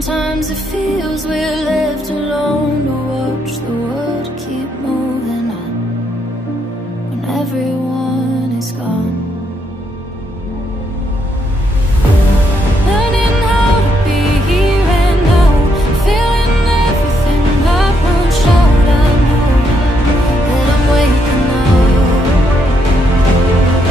Sometimes it feels we're left alone.